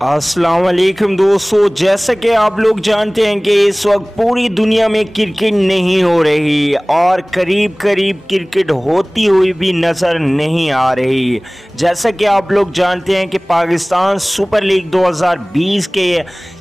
वालेकुम दोस्तों, जैसा कि आप लोग जानते हैं कि इस वक्त पूरी दुनिया में क्रिकेट नहीं हो रही और करीब करीब क्रिकेट होती हुई भी नज़र नहीं आ रही। जैसा कि आप लोग जानते हैं कि पाकिस्तान सुपर लीग 2020 के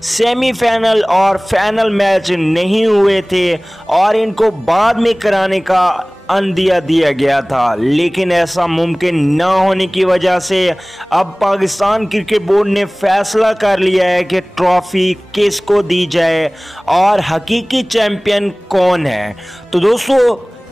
सेमीफाइनल और फाइनल मैच नहीं हुए थे और इनको बाद में कराने का अंदिया दिया गया था। लेकिन ऐसा मुमकिन न होने की वजह से अब पाकिस्तान क्रिकेट बोर्ड ने फैसला कर लिया है कि ट्रॉफी किसको दी जाए और हकीकी चैंपियन कौन है। तो दोस्तों,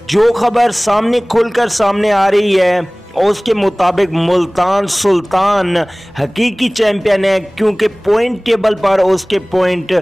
जो खबर सामने, खुलकर सामने आ रही है उसके मुताबिक मुल्तान सुल्तान हकीकी चैम्पियन है, क्योंकि पॉइंट टेबल पर उसके पॉइंट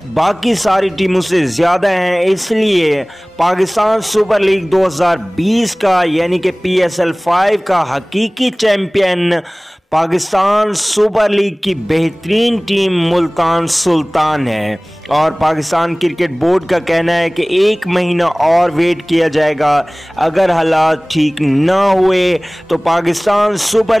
बाकी सारी टीमों से ज़्यादा हैं, इसलिए पाकिस्तान सुपर लीग 2020 का, यानी कि पी एस एल फाइव का हकीकी चैंपियन पाकिस्तान सुपर लीग की बेहतरीन टीम मुल्तान सुल्तान है और पाकिस्तान क्रिकेट बोर्ड का कहना है कि एक महीना और वेट किया जाएगा। अगर हालात ठीक ना हुए तो पाकिस्तान सुपर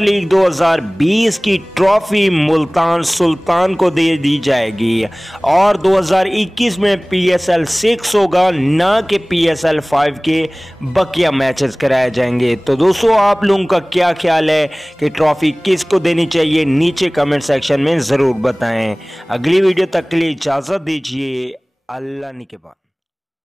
लीग 2020 की ट्रॉफी मुल्तान सुल्तान को दे दी जाएगी। और 2021 में पी एस एल सिक्स होगा, ना कि पी एस एल फाइव के बकिया मैचेस कराए जाएँगे। तो दोस्तों, आप लोगों का क्या ख्याल है कि ट्रॉफी किसको देनी चाहिए, नीचे कमेंट सेक्शन में ज़रूर बताएँ। अगली वीडियो तक के लिए इजाज़त दीजिए। अल्लाह के बाद